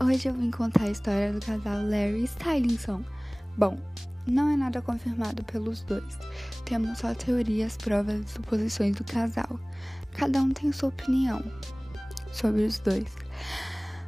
Hoje eu vim contar a história do casal Larry e Stylinson. Bom, não é nada confirmado pelos dois. Temos só teorias, provas e suposições do casal. Cada um tem sua opinião sobre os dois.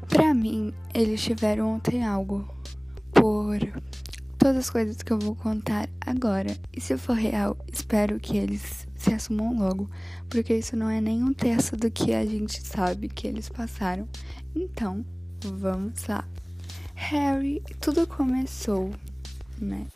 Para mim, eles tiveram ontem algo por todas as coisas que eu vou contar agora. E se for real, espero que eles se assumam logo, porque isso não é nem um terço do que a gente sabe que eles passaram. Então, vamos lá. Harry, tudo começou, né?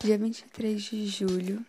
Dia 23 de julho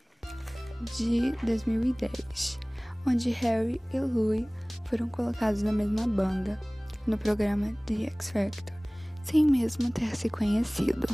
de 2010, onde Harry e Louis foram colocados na mesma banda no programa The X Factor, sem mesmo ter se conhecido.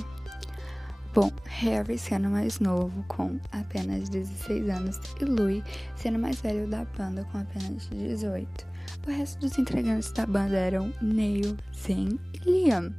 Bom, Harry sendo mais novo, com apenas 16 anos, e Louis sendo mais velho da banda, com apenas 18. O resto dos integrantes da banda eram Neil, Zen e Liam.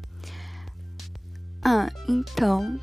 Ah, então.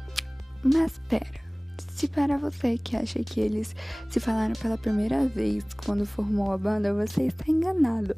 Mas pera. Se para você que acha que eles se falaram pela primeira vez quando formou a banda, você está enganado.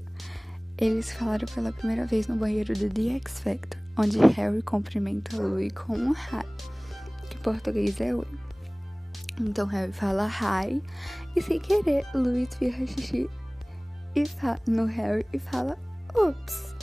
Eles falaram pela primeira vez no banheiro do The X Factor, onde Harry cumprimenta Louis com um hi português é oi. Então Harry fala hi e sem querer Louis vira xixi e no Harry e fala ups.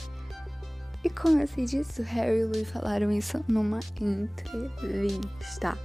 E como eu sei disso, Harry e Louis falaram isso numa entrevista.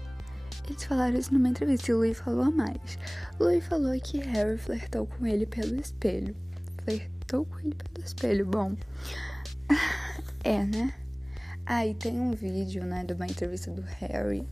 Eles falaram isso numa entrevista e Louis falou a mais. Louis falou que Harry flertou com ele pelo espelho. Flertou com ele pelo espelho, bom. É, né? Aí ah, tem um vídeo, né, de uma entrevista do Harry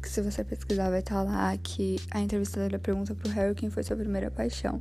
que se você pesquisar vai estar tá lá que a entrevistadora pergunta pro Harry quem foi sua primeira paixão.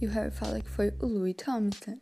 E o Harry fala que foi o Louis Thompson.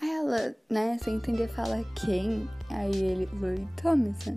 Aí ela, né, sem entender, fala quem? Aí ele, Louis Thompson.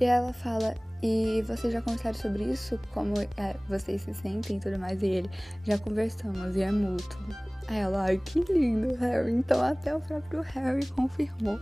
E ela fala, e vocês já conversaram sobre isso? Como é, vocês se sentem e tudo mais? E ele, já conversamos e é mútuo. Ela, ai que lindo, Harry. Então até o próprio Harry confirmou.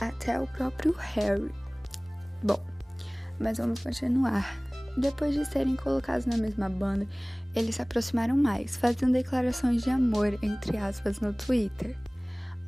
Até o próprio Harry. Bom, mas vamos continuar. Depois de serem colocados na mesma banda, eles se aproximaram mais, fazendo declarações de amor, entre aspas, no Twitter,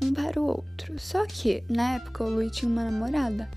um para o outro. Só que, na época, o Louis tinha uma namorada.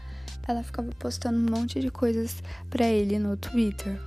Ela ficava postando um monte de coisas para ele no Twitter.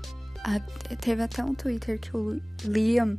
Teve até um Twitter que o Liam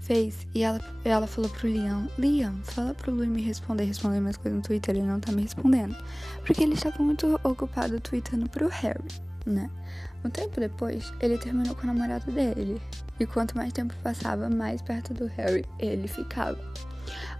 fez e ela, ela falou pro Liam: Liam, fala pro Louis me responder, responder mais coisas no Twitter. Ele não tá me respondendo. Porque ele estava muito ocupado tweetando pro Harry né? Um tempo depois, ele terminou com o namorado dele. E quanto mais tempo passava, mais perto do Harry ele ficava.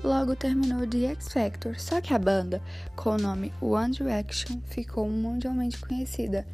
Logo terminou The X Factor, só que a banda, com o nome One Direction, ficou mundialmente conhecida.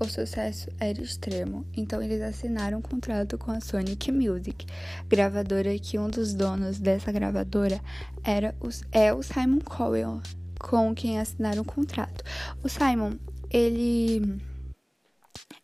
O sucesso era extremo, então eles assinaram um contrato com a Sonic Music, gravadora que um dos donos dessa gravadora era os, é o Simon Cowell, com quem assinaram o contrato. O Simon, ele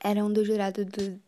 era um dos jurados do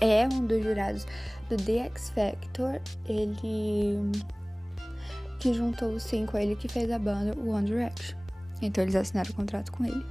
é um dos jurados do The X Factor. Ele que juntou os cinco ele que fez a banda One Direction. Então eles assinaram o contrato com ele.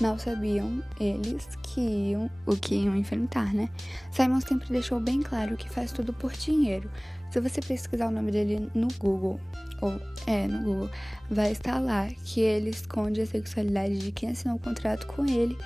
Mal sabiam eles que iam o que iam enfrentar, né? Simon sempre deixou bem claro que faz tudo por dinheiro. Se você pesquisar o nome dele no Google, ou é, no Google, vai estar lá que ele esconde a sexualidade de quem assinou o contrato com ele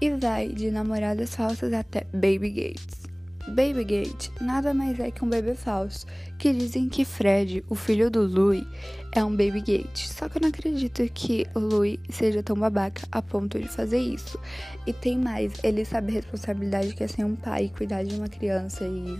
e vai de namoradas falsas até Baby Gates. Baby Gate nada mais é que um bebê falso, que dizem que Fred, o filho do Louis, é um Baby Gate. Só que eu não acredito que o Louis seja tão babaca a ponto de fazer isso. E tem mais, ele sabe a responsabilidade que é ser um pai e cuidar de uma criança e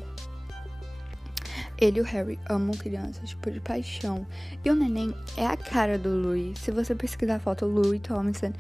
ele e o Harry amam crianças, tipo, de paixão. E o neném é a cara do Louis. Se você pesquisar a foto Louis Thompson,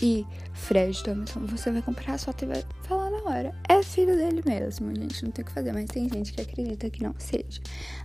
e Fred Thompson, você vai comprar a foto e vai falar na hora. É filho dele mesmo, gente, não tem o que fazer, mas tem gente que acredita que não seja.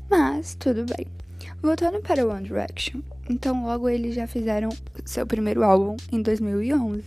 Mas tudo bem. Voltando para One Direction, então logo eles já fizeram seu primeiro álbum em 2011,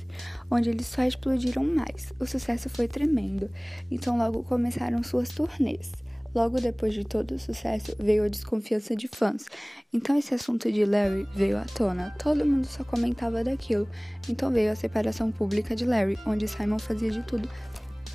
onde eles só explodiram mais. O sucesso foi tremendo, então logo começaram suas turnês. Logo depois de todo o sucesso, veio a desconfiança de fãs. Então esse assunto de Larry veio à tona. Todo mundo só comentava daquilo. Então veio a separação pública de Larry, onde Simon fazia de tudo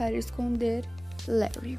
para esconder Larry.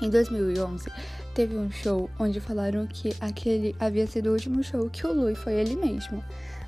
Em 2011, teve um show onde falaram que aquele havia sido o último show que o Louis foi ele mesmo.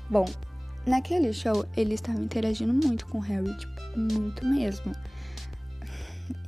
Bom, naquele show ele estava interagindo muito com o Harry, tipo, muito mesmo.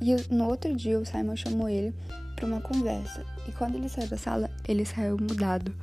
E no outro dia o Simon chamou ele para uma conversa. E quando ele saiu da sala, ele saiu mudado.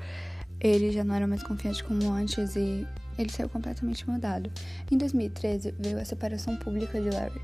Ele já não era mais confiante como antes e ele saiu completamente mudado. Em 2013 veio a separação pública de Larry.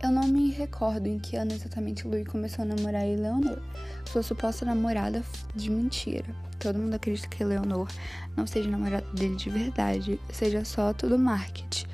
Eu não me recordo em que ano exatamente Louis começou a namorar Eleanor, sua suposta namorada de mentira. Todo mundo acredita que Eleanor não seja namorada dele de verdade, seja só tudo marketing.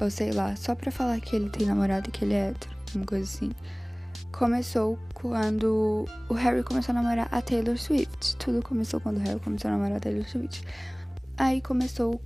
Ou sei lá, só pra falar que ele tem namorada e que ele é hétero, uma coisa assim. Começou quando o Harry começou a namorar a Taylor Swift. Tudo começou quando o Harry começou a namorar a Taylor Swift. Aí começou.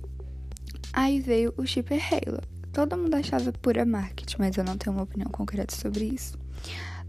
Aí veio o Shipper Halo. Todo mundo achava pura marketing, mas eu não tenho uma opinião concreta sobre isso.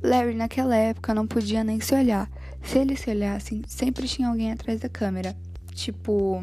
Larry, naquela época, não podia nem se olhar. Se eles se olhassem, sempre tinha alguém atrás da câmera. Tipo.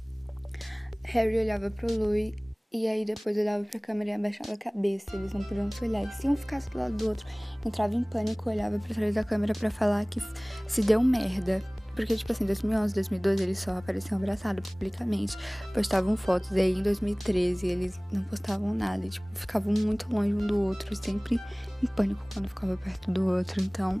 Harry olhava pro Louis e aí depois olhava pra câmera e abaixava a cabeça. Eles não podiam se olhar. E se um ficasse do lado do outro, entrava em pânico, olhava pra trás da câmera para falar que se deu merda. Porque, tipo assim, 2011, 2012 eles só apareciam abraçados publicamente, postavam fotos. E aí em 2013 eles não postavam nada, e, tipo, ficavam muito longe um do outro, sempre em pânico quando ficava perto do outro. Então,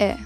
é.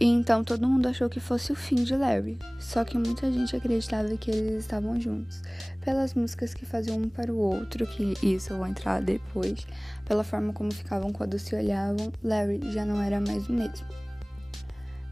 Então todo mundo achou que fosse o fim de Larry. Só que muita gente acreditava que eles estavam juntos. Pelas músicas que faziam um para o outro, que isso eu vou entrar depois, pela forma como ficavam quando se olhavam, Larry já não era mais o mesmo.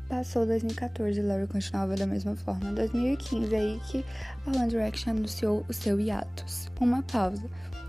Passou 2014 e Larry continuava da mesma forma. Em 2015 é aí que a One Direction anunciou o seu hiatus. Uma pausa.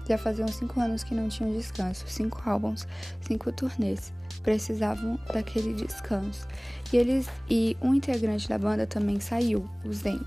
Já faziam cinco anos que não tinham descanso, cinco álbuns, cinco turnês precisavam daquele descanso. E eles e um integrante da banda também saiu, o Zen.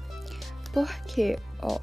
Porque, ó,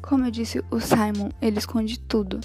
como eu disse, o Simon, ele esconde tudo.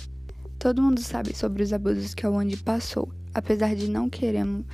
Todo mundo sabe sobre os abusos que a Wendy passou. Apesar de não queremos,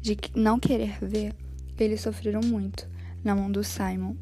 de não querer ver, eles sofreram muito na mão do Simon.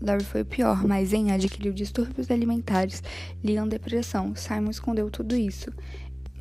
Larry foi pior, mas Zen adquiriu distúrbios alimentares, Leon depressão. Simon escondeu tudo isso.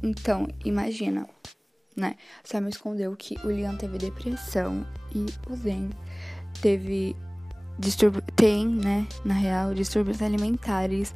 Então, imagina, né? Simon escondeu que o Liam teve depressão e o Zen teve distúrbio, tem, né, na real, distúrbios alimentares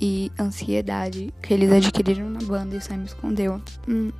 e ansiedade que eles adquiriram na banda e o Simon escondeu. Hum.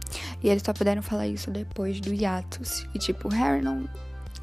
E eles só puderam falar isso depois do hiatus. E tipo, o Harry não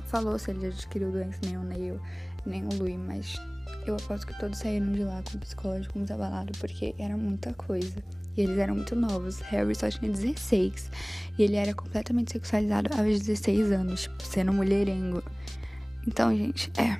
falou se ele adquiriu doença, nem o Neil, nem o Louis, mas eu aposto que todos saíram de lá com o psicológico muito abalado, porque era muita coisa. E eles eram muito novos. Harry só tinha 16. E ele era completamente sexualizado aos 16 anos, tipo, sendo mulherengo. Então, gente, é.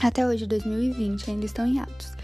Até hoje, 2020, ainda estão em atos.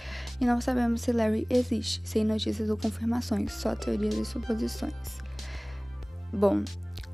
E não sabemos se Larry existe, sem notícias ou confirmações, só teorias e suposições. Bom,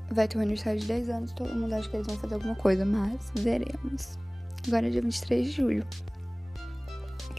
vai ter um aniversário de 10 anos, todo mundo acha que eles vão fazer alguma coisa, mas veremos. Agora é dia 23 de julho.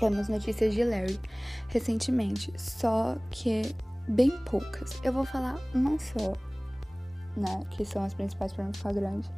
Temos notícias de Larry recentemente, só que bem poucas. Eu vou falar uma só, né? Que são as principais para não ficar grande.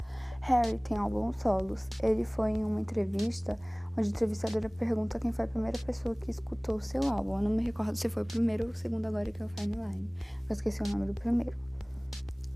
Harry tem álbum solos. Ele foi em uma entrevista onde a entrevistadora pergunta quem foi a primeira pessoa que escutou o seu álbum. Eu não me recordo se foi o primeiro ou o segundo agora que é o Fine Line. Eu esqueci o nome do primeiro.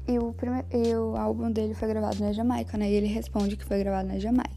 E o, primeiro, e o álbum dele foi gravado na Jamaica, né? E ele responde que foi gravado na Jamaica.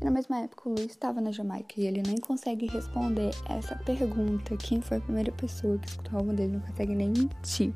E na mesma época o Luiz estava na Jamaica e ele nem consegue responder essa pergunta. Quem foi a primeira pessoa que escutou o álbum dele? Não consegue nem mentir.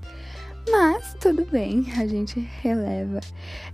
Mas tudo bem, a gente releva.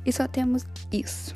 E só temos isso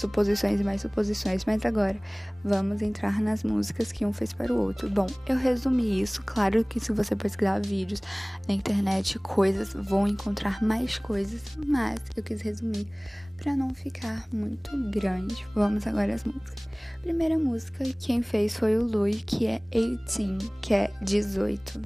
suposições e mais suposições, mas agora vamos entrar nas músicas que um fez para o outro. Bom, eu resumi isso, claro que se você pesquisar vídeos na internet, coisas, vão encontrar mais coisas, mas eu quis resumir para não ficar muito grande. Vamos agora às músicas. Primeira música, quem fez foi o Louis, que é 18, que é 18.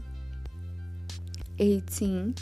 18,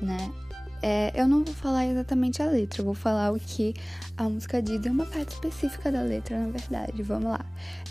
né? É, eu não vou falar exatamente a letra, eu vou falar o que a música diz, é uma parte específica da letra, na verdade. Vamos lá.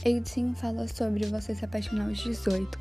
18 fala sobre você se apaixonar aos 18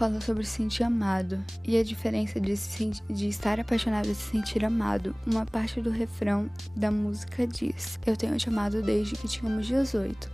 fala sobre se sentir amado e a diferença de, se, de estar apaixonado e se sentir amado. Uma parte do refrão da música diz: Eu tenho te amado desde que tínhamos 18.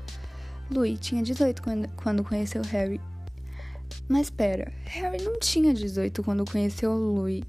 Louis tinha 18 quando, quando conheceu Harry. Mas pera, Harry não tinha 18 quando conheceu Louis.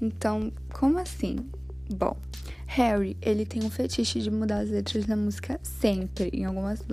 Então, como assim? Bom, Harry, ele tem um fetiche de mudar as letras da música sempre. Em algumas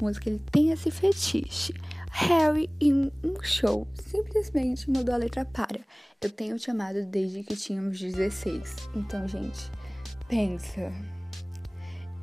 músicas ele tem esse fetiche. Harry, em um show, simplesmente mudou a letra para. Eu tenho te amado desde que tínhamos 16. Então, gente, pensa.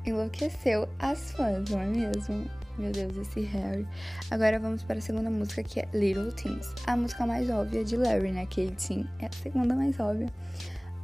Enlouqueceu as fãs, não é mesmo? Meu Deus, esse Harry. Agora vamos para a segunda música, que é Little Things. A música mais óbvia de Larry, né? Que ele sim é a segunda mais óbvia.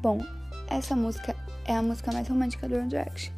Bom, essa música é a música mais romântica do One Direction.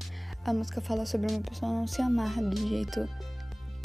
A música fala sobre uma pessoa não se amar do jeito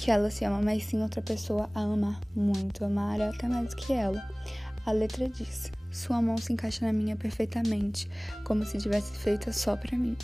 que ela se ama, mas sim outra pessoa a amar muito, amar até mais que ela. A letra diz: Sua mão se encaixa na minha perfeitamente, como se tivesse feita só pra mim.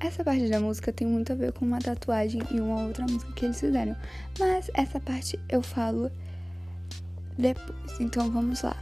Essa parte da música tem muito a ver com uma tatuagem e uma outra música que eles fizeram, mas essa parte eu falo depois. Então vamos lá.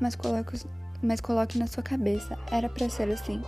Mas coloque, mas coloque na sua cabeça, era para ser assim.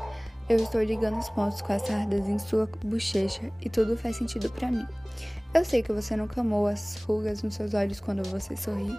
Eu estou ligando os pontos com as sardas em sua bochecha e tudo faz sentido para mim. Eu sei que você nunca amou as rugas nos seus olhos quando você sorri.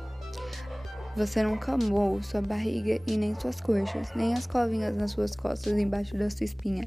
Você nunca amou sua barriga e nem suas coxas, nem as covinhas nas suas costas embaixo da sua espinha,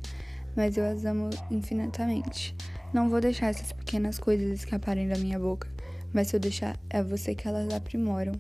mas eu as amo infinitamente. Não vou deixar essas pequenas coisas escaparem da minha boca, mas se eu deixar, é você que elas aprimoram.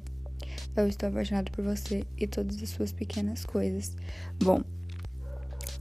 Eu estou apaixonado por você e todas as suas pequenas coisas. Bom,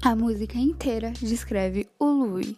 a música inteira descreve o Louis.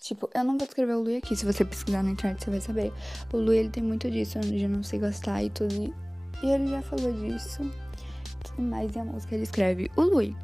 Tipo, eu não vou descrever o Louis aqui, se você pesquisar na internet você vai saber. O Louis, ele tem muito disso, de não se gostar e tudo. E ele já falou disso. Mais, e a música ele escreve o Louis.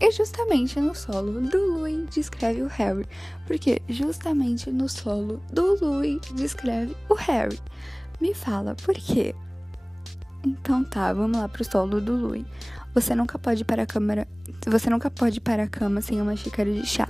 E justamente no solo do Louis descreve o Harry. Porque justamente no solo do Louis descreve o Harry. Me fala, por quê? Então tá, vamos lá pro solo do Louis. Você nunca pode para a câmera. Você nunca pode para a cama sem uma xícara de chá.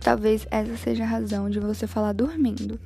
Talvez essa seja a razão de você falar dormindo.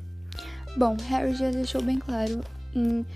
Bom, Harry já deixou bem claro em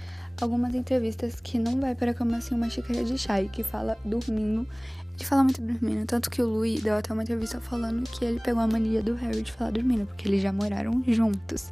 algumas entrevistas que não vai para a cama sem uma xícara de chá e que fala dormindo. Ele fala muito dormindo, tanto que o Louis deu até uma entrevista falando que ele pegou a mania do Harry de falar dormindo, porque eles já moraram juntos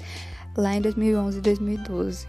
lá em 2011 e 2012.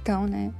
Então, né?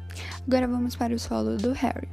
Agora vamos para o solo do Harry.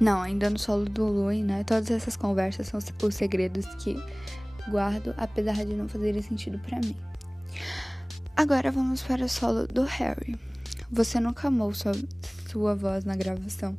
Não, ainda no solo do Louis, né? Todas essas conversas são os segredos que guardo, apesar de não fazerem sentido para mim. Agora vamos para o solo do Harry. Você nunca amou sua, sua voz na gravação.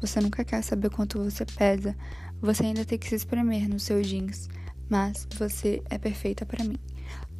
Você nunca quer saber quanto você pesa. Você ainda tem que se espremer no seu jeans. Mas você é perfeita para mim.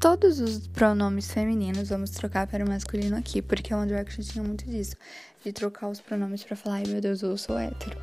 Todos os pronomes femininos vamos trocar para o masculino aqui, porque One Direction tinha muito disso, de trocar os pronomes para falar, ai meu Deus, eu sou hétero.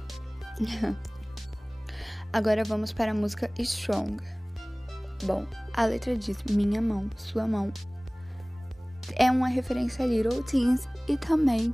Agora vamos para a música Strong. Bom, a letra diz minha mão, sua mão, é uma referência a Little Teens e também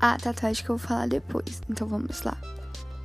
a tatuagem que eu vou falar depois. Então vamos lá.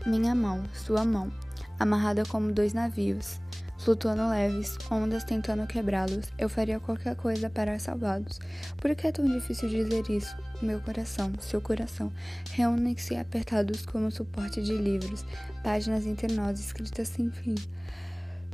Minha mão, sua mão, amarrada como dois navios, flutuando leves, ondas tentando quebrá-los, eu faria qualquer coisa para salvá-los. Por que é tão difícil dizer isso? Meu coração, seu coração, reúnem-se apertados como suporte de livros, páginas entre nós escritas sem fim.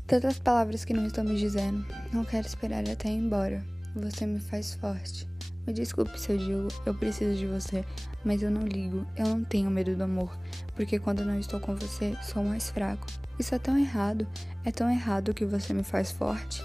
Tantas palavras que não estamos dizendo. Não quero esperar até ir embora. Você me faz forte. Me desculpe se eu digo, eu preciso de você, mas eu não ligo, eu não tenho medo do amor, porque quando não estou com você, sou mais fraco. Isso é tão errado, é tão errado que você me faz forte.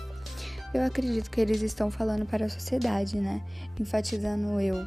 Eu acredito que eles estão falando para a sociedade, né? Enfatizando eu.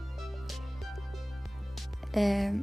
É.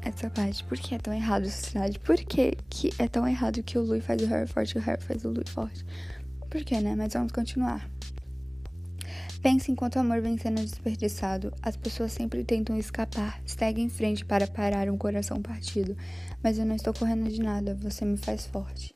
Essa parte, por que é tão errado a sociedade? Por que, que é tão errado que o Louis faz o Harry forte e o Harry faz o Louis forte? Por que, né? Mas vamos continuar. Pense enquanto o amor vem sendo desperdiçado. As pessoas sempre tentam escapar, seguem em frente para parar um coração partido. Mas eu não estou correndo de nada, você me faz forte.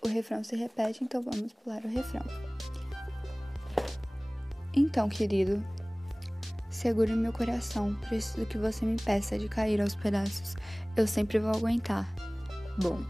O refrão se repete, então vamos pular o refrão. Então, querido, segure meu coração. Preciso que você me peça de cair aos pedaços. Eu sempre vou aguentar. Bom,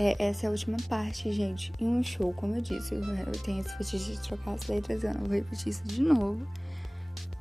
é, essa é a última parte, gente. Em um show, como eu disse, o Harry tem esse fetiche de trocar as letras, eu não vou repetir isso de novo.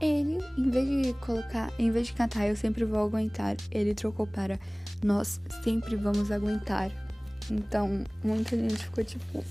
Ele, em vez de colocar, em vez de cantar Eu Sempre Vou Aguentar, ele trocou para Nós Sempre Vamos Aguentar. Então, muita gente ficou tipo,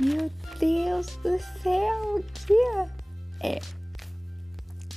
Meu Deus do céu, o que é? É.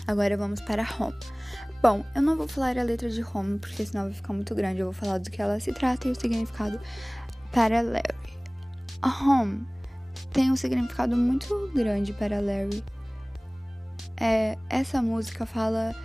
Agora vamos para Home. Bom, eu não vou falar a letra de home, porque senão vai ficar muito grande. Eu vou falar do que ela se trata e o significado para Larry. Home tem um significado muito grande para Larry. É, essa música fala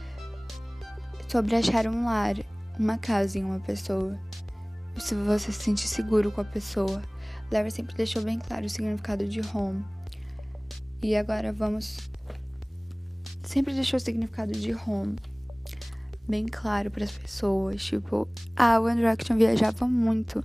sobre achar um lar, uma casa em uma pessoa. Se você se sentir seguro com a pessoa. Larry sempre deixou bem claro o significado de home. E agora vamos. Sempre deixou o significado de home bem claro para as pessoas. Tipo, a One Direction viajava muito,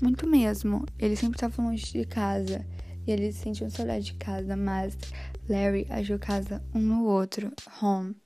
muito mesmo. Eles sempre estavam longe de casa e eles sentiam saudade de casa, mas Larry agiu casa um no outro, home.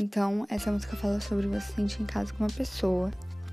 Então, essa música fala sobre você sentir em casa com uma pessoa.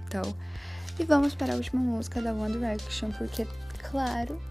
Então, e vamos para a última música da One Direction, porque claro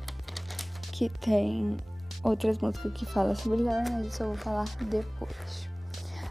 que tem outras músicas que falam sobre Larry, mas isso eu vou falar depois.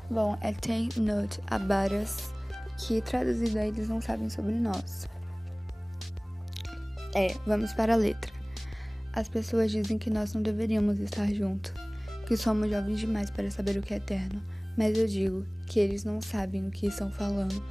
Bom, é Take Note About Us, que traduzido aí eles não sabem sobre nós. É, vamos para a letra. As pessoas dizem que nós não deveríamos estar juntos, que somos jovens demais para saber o que é eterno, mas eu digo que eles não sabem o que estão falando,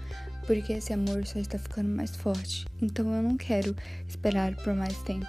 porque esse amor só está ficando mais forte. Então eu não quero esperar por mais tempo.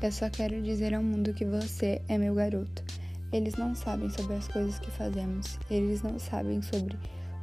Eu só quero dizer ao mundo que você é meu garoto. Eles não sabem sobre as coisas que fazemos, eles não sabem sobre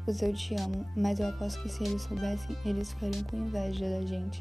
os eu te amo, mas eu aposto que se eles soubessem, eles ficariam com inveja da gente.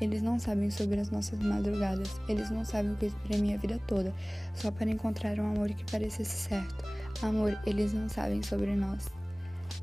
Eles não sabem sobre as nossas madrugadas, eles não sabem o que eu esperei minha vida toda, só para encontrar um amor que parecesse certo. Amor, eles não sabem sobre nós.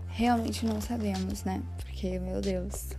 Realmente não sabemos, né? Porque, meu Deus.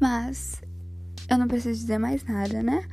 Mas, eu não preciso dizer mais nada, né?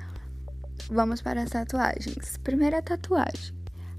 Vamos para as tatuagens. Primeira tatuagem: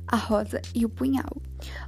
a rosa e o punhal.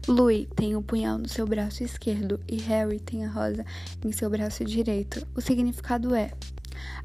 Louis tem o punhal no seu braço esquerdo e Harry tem a rosa em seu braço direito. O significado é: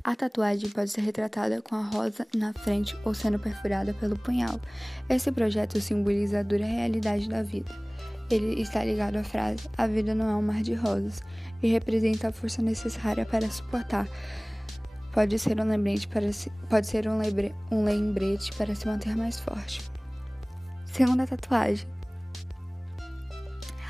a tatuagem pode ser retratada com a rosa na frente ou sendo perfurada pelo punhal. Esse projeto simboliza a dura realidade da vida. Ele está ligado à frase: A vida não é um mar de rosas e representa a força necessária para suportar. Pode ser um lembrete para se, pode ser um, lembre, um lembrete para se manter mais forte. Segunda tatuagem.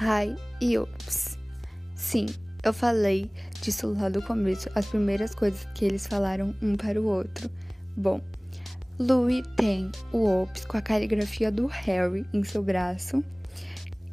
Hi e Ops. Sim, eu falei disso lá do começo, as primeiras coisas que eles falaram um para o outro. Bom, Louis tem o Ops com a caligrafia do Harry em seu braço.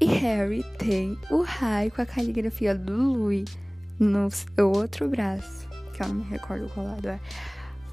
E Harry tem o Hi com a caligrafia do Louis no seu outro braço. Que eu não me recordo qual lado é.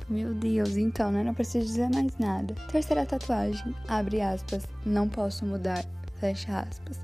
Meu Deus, então, né? Não preciso dizer mais nada. Terceira tatuagem, abre aspas, não posso mudar fecha aspas.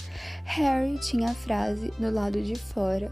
Harry tinha a frase do lado de fora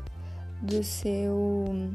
do seu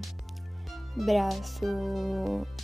braço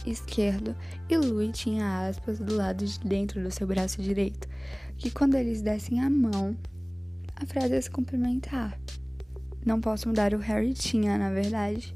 esquerdo e Louis tinha aspas do lado de dentro do seu braço direito, que quando eles dessem a mão, a frase ia se complementar. Não posso mudar, o Harry tinha, na verdade.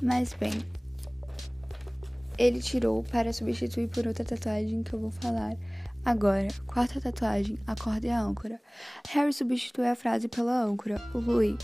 Mas bem, ele tirou para substituir por outra tatuagem que eu vou falar Agora, quarta tatuagem, a corda e a âncora. Harry substitui a frase pela âncora. O Louis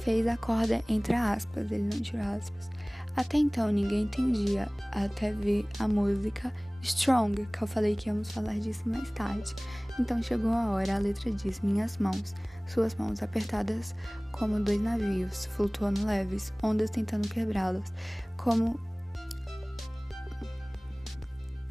fez a corda entre aspas, ele não tirou aspas. Até então ninguém entendia, até ver a música Strong, que eu falei que íamos falar disso mais tarde. Então chegou a hora, a letra diz: Minhas mãos, suas mãos apertadas como dois navios, flutuando leves, ondas tentando quebrá-las, como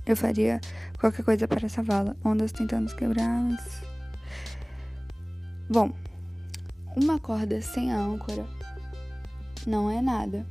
eu faria qualquer coisa para salvá-la. Ondas tentando quebrá-las. Bom, uma corda sem âncora não é nada.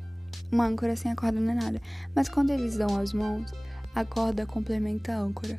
Uma âncora sem a corda não é nada. Mas quando eles dão as mãos, a corda complementa a âncora.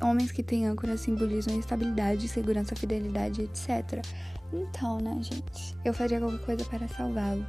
Homens que têm âncora simbolizam estabilidade, segurança, fidelidade, etc. Então, né, gente? Eu faria qualquer coisa para salvá-los.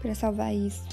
Para salvar isso.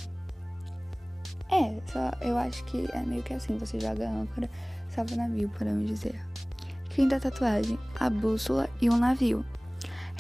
É, só eu acho que é meio que assim, você joga a âncora, salva o navio, podemos dizer. Quinta tatuagem, a bússola e um navio.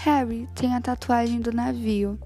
Harry tem a tatuagem do navio.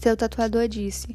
Seu tatuador disse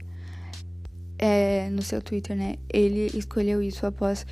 é, no seu Twitter, né? Ele escolheu isso após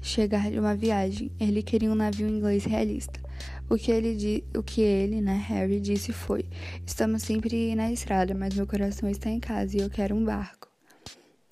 chegar de uma viagem. Ele queria um navio inglês realista. O que ele, o que ele, né, Harry, disse foi: Estamos sempre na estrada, mas meu coração está em casa e eu quero um barco.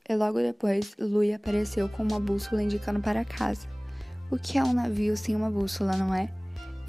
E logo depois, Louis apareceu com uma bússola indicando para casa. O que é um navio sem uma bússola, não é?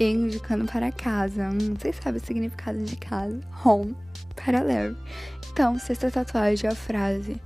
Indicando para casa. Hum, vocês sabem o significado de casa? Home. para Larry. Então, sexta tatuagem, a frase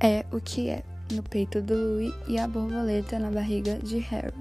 é o que é no peito do Louis e a borboleta na barriga de Harry.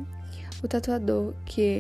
O tatuador que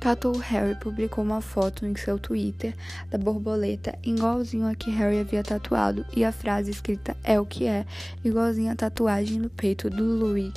tatuou Harry publicou uma foto em seu Twitter da borboleta igualzinho a que Harry havia tatuado e a frase escrita é o que é, igualzinho a tatuagem no peito do Louis,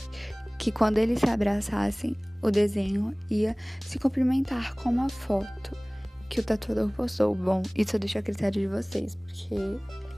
que quando eles se abraçassem, o desenho ia se cumprimentar com uma foto que o tatuador postou. Bom, isso eu deixo a critério de vocês, porque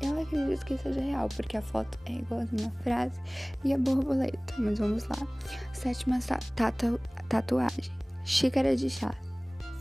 eu acredito que seja real, porque a foto é igualzinha a frase e a borboleta. Mas vamos lá. Sétima tatu tatuagem: xícara de chá.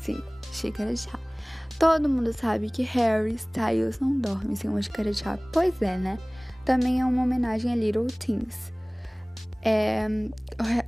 Sim, xícara de chá. Todo mundo sabe que Harry Styles não dorme sem uma xícara de chá. Pois é, né? Também é uma homenagem a Little Things. É,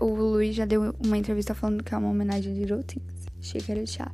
o Luiz já deu uma entrevista falando que é uma homenagem Little Things. Xícara de chá.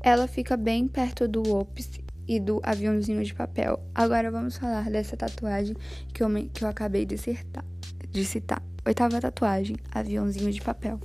Ela fica bem perto do Ops e do aviãozinho de papel. Agora vamos falar dessa tatuagem que eu, que eu acabei de citar, de citar. Oitava tatuagem, aviãozinho de papel.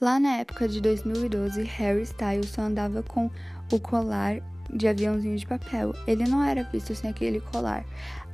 Lá na época de 2012, Harry Styles só andava com o colar de aviãozinho de papel. Ele não era visto sem aquele colar.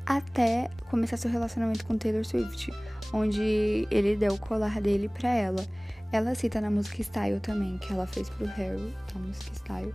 Até começar seu relacionamento com Taylor Swift, onde ele deu o colar dele para ela. Ela cita na música Style também, que ela fez pro Harry, a música Style,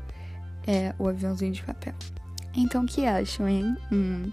é o aviãozinho de papel. Então, o que acham, hein? Hum.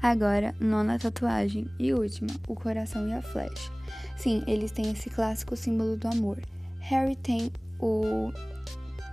Agora, nona tatuagem e última, o coração e a flecha. Sim, eles têm esse clássico símbolo do amor. Harry tem o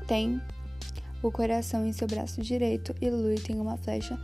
tem o coração em seu braço direito e Louis tem uma flecha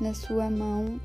na sua mão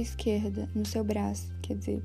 esquerda, no seu braço, quer dizer,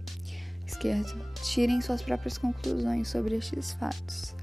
esquerdo. Tirem suas próprias conclusões sobre estes fatos.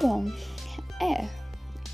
Bom, é.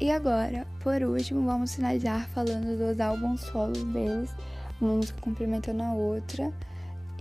E agora, por último, vamos finalizar falando dos álbuns solos deles, uma música complementando a outra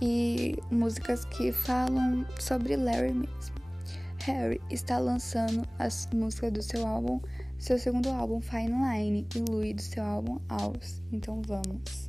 e músicas que falam sobre Larry mesmo. Harry está lançando as músicas do seu álbum, seu segundo álbum Fine Line e Louis do seu álbum House. Então vamos.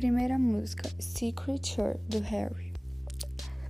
Primeira música, Secret do Harry.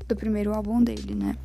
Do primeiro álbum dele, né?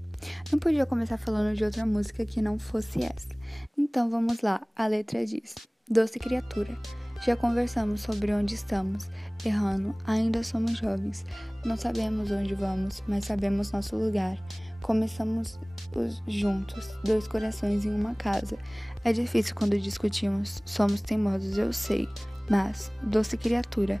Não podia começar falando de outra música que não fosse essa. Então vamos lá, a letra diz: Doce criatura, já conversamos sobre onde estamos, errando, ainda somos jovens, não sabemos onde vamos, mas sabemos nosso lugar. Começamos os juntos, dois corações em uma casa. É difícil quando discutimos, somos teimosos, eu sei. Mas, doce criatura,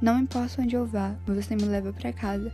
não importa onde eu vá, você me leva para casa.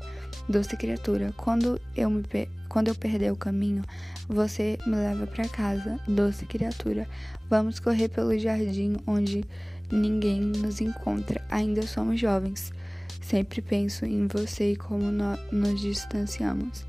Doce criatura, quando eu me quando eu perder o caminho, você me leva para casa. Doce criatura, vamos correr pelo jardim onde ninguém nos encontra. Ainda somos jovens. Sempre penso em você e como nós nos distanciamos.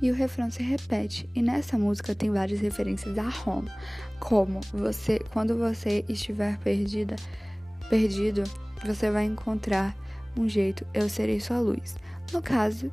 E o refrão se repete, e nessa música tem várias referências a Roma, como você, quando você estiver perdida, perdido, você vai encontrar um jeito, eu serei sua luz. No caso,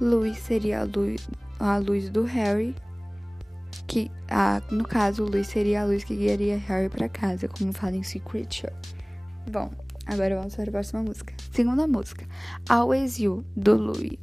luz seria a luz, a luz do Harry, que a, no caso, luz seria a luz que guiaria Harry para casa, como fala em Secret Bom, agora vamos para a próxima música. Segunda música, Always You, do Louis.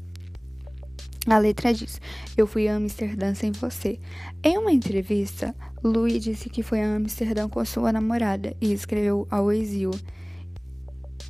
A letra diz: Eu fui a Amsterdã sem você. Em uma entrevista, Louis disse que foi a Amsterdã com sua namorada e escreveu Always You.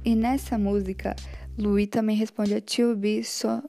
E nessa música, Louis também responde a To Be So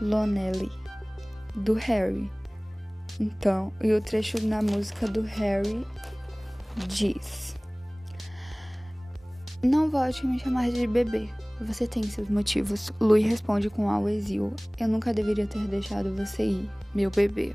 Lonely, do Harry. Então, e o trecho na música do Harry diz: Não volte me chamar de bebê. Você tem seus motivos. Louis responde com always you. Eu nunca deveria ter deixado você ir, meu bebê.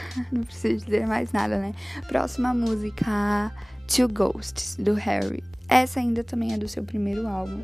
Não preciso dizer mais nada, né? Próxima música, Two Ghosts, do Harry. Essa ainda também é do seu primeiro álbum.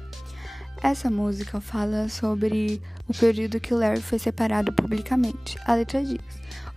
Essa música fala sobre o período que Larry foi separado publicamente. A letra diz: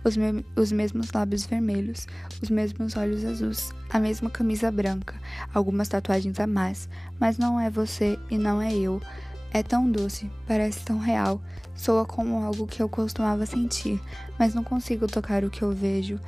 os, me os mesmos lábios vermelhos, os mesmos olhos azuis, a mesma camisa branca, algumas tatuagens a mais, mas não é você e não é eu. É tão doce, parece tão real, soa como algo que eu costumava sentir, mas não consigo tocar o que eu vejo.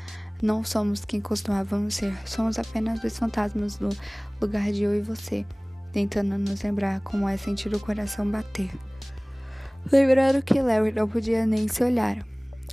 Não somos quem costumávamos ser, somos apenas dois fantasmas do lugar de eu e você, tentando nos lembrar como é sentir o coração bater. Lembrando que Larry não podia nem se olhar.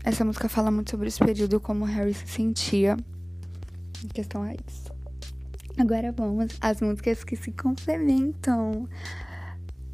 essa música fala muito sobre esse período, como Harry se sentia em questão a isso. Agora vamos às músicas que se complementam.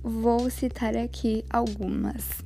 Vou citar aqui algumas.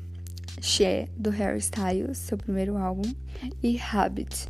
She, do Harry Styles, seu primeiro álbum, e Habit,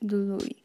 do Louis.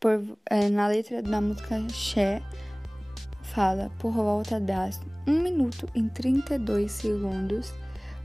Por, é, na letra da música She, fala por volta das 1 minuto e 32 segundos,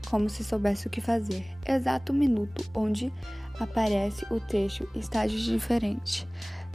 como se soubesse o que fazer. Exato minuto onde aparece o trecho estágios diferentes.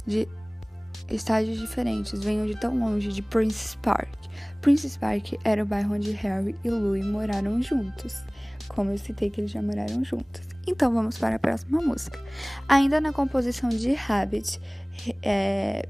De estágios diferentes venham de tão longe de Princess Park. Princess Park era o bairro onde Harry e Louis moraram juntos, como eu citei que eles já moraram juntos. Então vamos para a próxima música. Ainda na composição de Habit, é,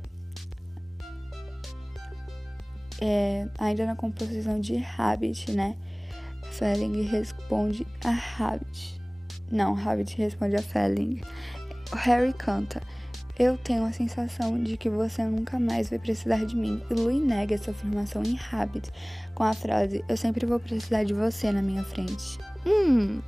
é, ainda na composição de Habit, né? Felling responde a Habit. Não, Habit responde a Felling. Harry canta. Eu tenho a sensação de que você nunca mais vai precisar de mim. E Louis nega essa afirmação em Habit com a frase: Eu sempre vou precisar de você na minha frente. Hum.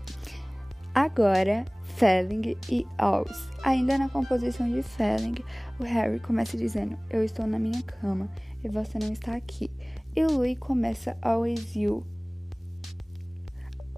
Agora, Felling e Alls. Ainda na composição de Felling, o Harry começa dizendo: Eu estou na minha cama e você não está aqui. E Louis começa Always You.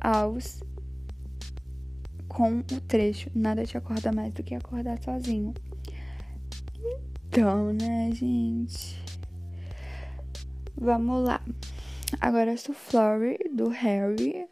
Alls com o trecho: Nada te acorda mais do que acordar sozinho. Então, né, gente? Vamos lá. Agora Flower do Harry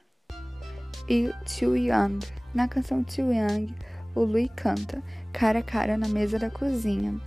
e Too Young. Na canção Too Young, o Louis canta cara a cara na mesa da cozinha.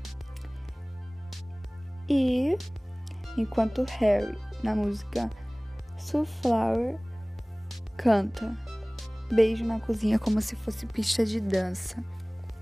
E enquanto Harry, na música Flower canta beijo na cozinha como se fosse pista de dança.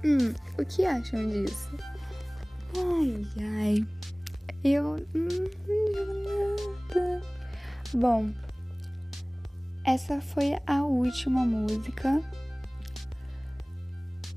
Hum, o que acham disso? Ai, ai. Eu não digo nada. Bom, essa foi a última música.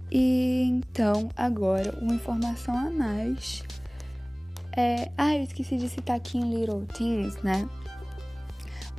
E então, agora, uma informação a mais. É... Ah, eu esqueci de citar aqui em Little Things, né?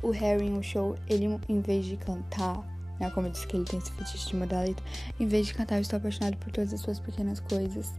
O Harry no show, ele em vez de cantar, né? Como eu disse que ele tem esse fetiche de mudar letra, em vez de cantar, eu estou apaixonado por todas as suas pequenas coisas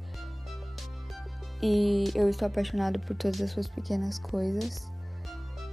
e eu estou apaixonado por todas as suas pequenas coisas.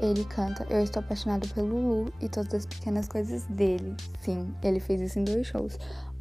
Ele canta Eu estou apaixonado pelo Lulu e todas as pequenas coisas dele. Sim, ele fez isso em dois shows.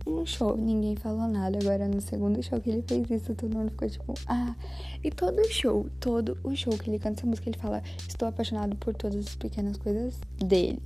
Um show, ninguém falou nada. Agora, no segundo show que ele fez isso, todo mundo ficou tipo, ah. E todo show, todo o show que ele canta essa música, ele fala: Estou apaixonado por todas as pequenas coisas dele.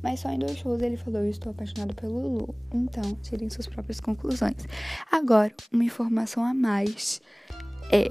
Mas só em dois shows ele falou: Eu estou apaixonado pelo Lulu. Então, tirem suas próprias conclusões. Agora, uma informação a mais é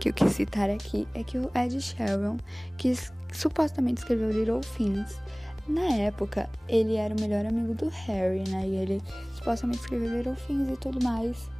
que eu quis citar aqui é que o Ed Sheeran, que supostamente escreveu Little Things, na época ele era o melhor amigo do Harry, né? E ele supostamente escreveu Little Things e tudo mais.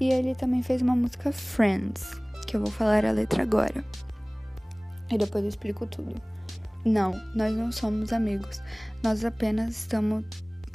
E ele também fez uma música Friends, que eu vou falar a letra agora. E depois eu explico tudo. Não, nós não somos amigos. Nós apenas estamos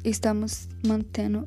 estamos mantendo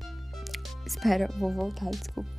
Espera, vou voltar, desculpa.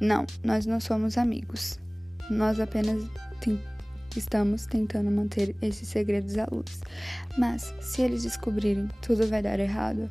Não, nós não somos amigos. Nós apenas estamos tentando manter esses segredos à luz. Mas, se eles descobrirem, tudo vai dar errado.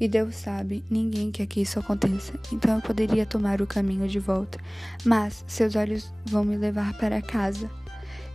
E Deus sabe, ninguém quer que isso aconteça. Então eu poderia tomar o caminho de volta. Mas seus olhos vão me levar para casa.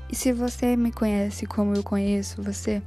E se você me conhece como eu conheço você,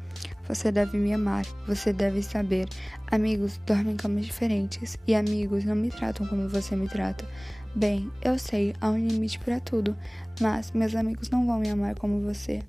você deve me amar, você deve saber. Amigos dormem em camas diferentes e amigos não me tratam como você me trata. Bem, eu sei, há um limite para tudo, mas meus amigos não vão me amar como você.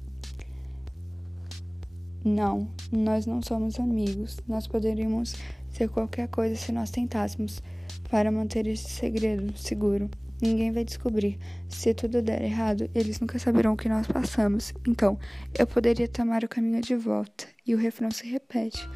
Não, nós não somos amigos. Nós poderíamos ser qualquer coisa se nós tentássemos para manter esse segredo seguro. Ninguém vai descobrir. Se tudo der errado, eles nunca saberão o que nós passamos. Então, eu poderia tomar o caminho de volta. E o refrão se repete.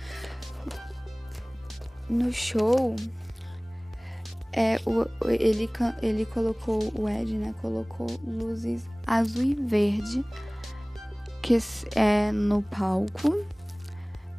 No show, é, o, ele, ele colocou, o Ed, né, colocou luzes azul e verde que é no palco,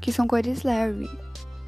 que são cores Larry.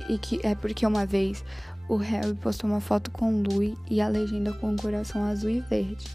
E que é porque uma vez o Harry postou uma foto com Louis e a legenda com o coração azul e verde.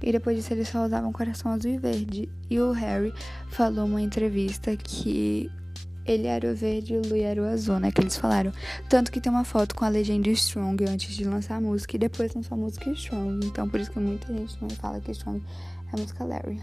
E depois disso eles só usavam coração azul e verde. E o Harry falou numa entrevista que ele era o verde e o Louis era o azul, né? Que eles falaram. Tanto que tem uma foto com a legenda Strong antes de lançar a música e depois lançou a música Strong. Então por isso que muita gente não fala que Strong é a música Larry.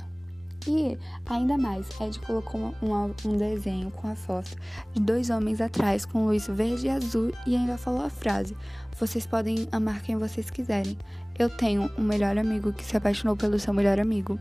E ainda mais, Ed colocou uma, um desenho com a foto de dois homens atrás com luz verde e azul e ainda falou a frase: Vocês podem amar quem vocês quiserem. Eu tenho um melhor amigo que se apaixonou pelo seu melhor amigo.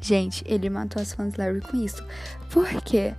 Gente, ele matou as fãs Larry com isso. Por quê?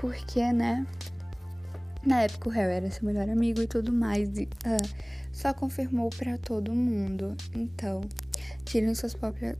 Porque, né? Na época o Harry era seu melhor amigo e tudo mais. E, uh, só confirmou para todo mundo. Então, tirem suas próprias,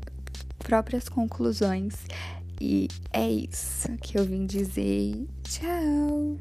próprias conclusões. E é isso que eu vim dizer. Tchau!